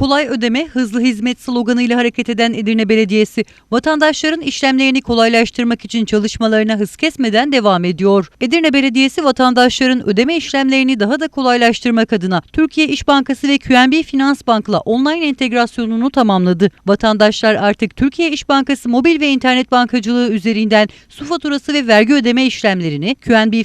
Kolay ödeme, hızlı hizmet sloganıyla hareket eden Edirne Belediyesi, vatandaşların işlemlerini kolaylaştırmak için çalışmalarına hız kesmeden devam ediyor. Edirne Belediyesi vatandaşların ödeme işlemlerini daha da kolaylaştırmak adına Türkiye İş Bankası ve QNB Finans Bank'la online entegrasyonunu tamamladı. Vatandaşlar artık Türkiye İş Bankası mobil ve internet bankacılığı üzerinden su faturası ve vergi ödeme işlemlerini, QNB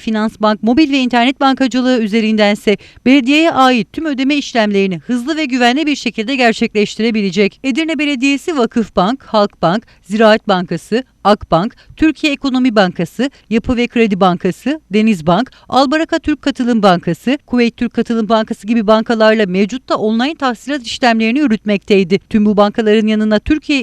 Finans Bank mobil ve internet bankacılığı üzerindense belediyeye ait tüm ödeme işlemlerini hızlı ve güvenli bir şekilde gerçekleştirebilecek. Edirne Belediyesi Vakıfbank, Halkbank, Ziraat Bankası, Akbank, Türkiye Ekonomi Bankası, Yapı ve Kredi Bankası, Denizbank, Albaraka Türk Katılım Bankası, Kuveyt Türk Katılım Bankası gibi bankalarla mevcutta online tahsilat işlemlerini yürütmekteydi. Tüm bu bankaların yanına Türkiye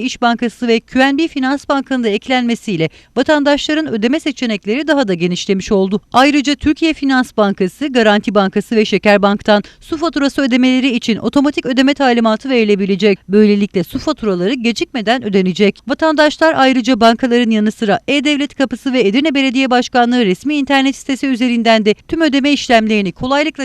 İş Bankası ve QNB Finans Bankı'nın da eklenmesiyle vatandaşların ödeme seçenekleri daha da genişlemiş oldu. Ayrıca Türkiye Finans Bankası, Garanti Bankası ve Şekerbank'tan su faturası ödemeleri için otomatik ödeme talimatı verilebilecek. Böylelikle su faturaları gecikmeden ödenecek. Vatandaşlar ayrıca bankaların yanı sıra E-Devlet Kapısı ve Edirne Belediye Başkanlığı resmi internet sitesi üzerinden de tüm ödeme işlemlerini kolaylıkla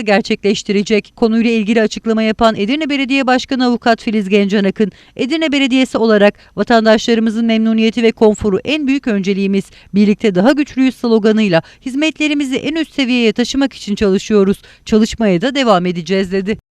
gerçekleştirecek. Konuyla ilgili açıklama yapan Edirne Belediye Başkanı Avukat Filiz Gencan Akın, Edirne Belediyesi olarak vatandaşlarımızın memnuniyeti ve konforu en büyük önceliğimiz. Birlikte daha güçlüyüz sloganıyla hizmetlerimizi en üst seviyeye taşımak için çalışıyoruz. Çalışmaya da devam edeceğiz dedi.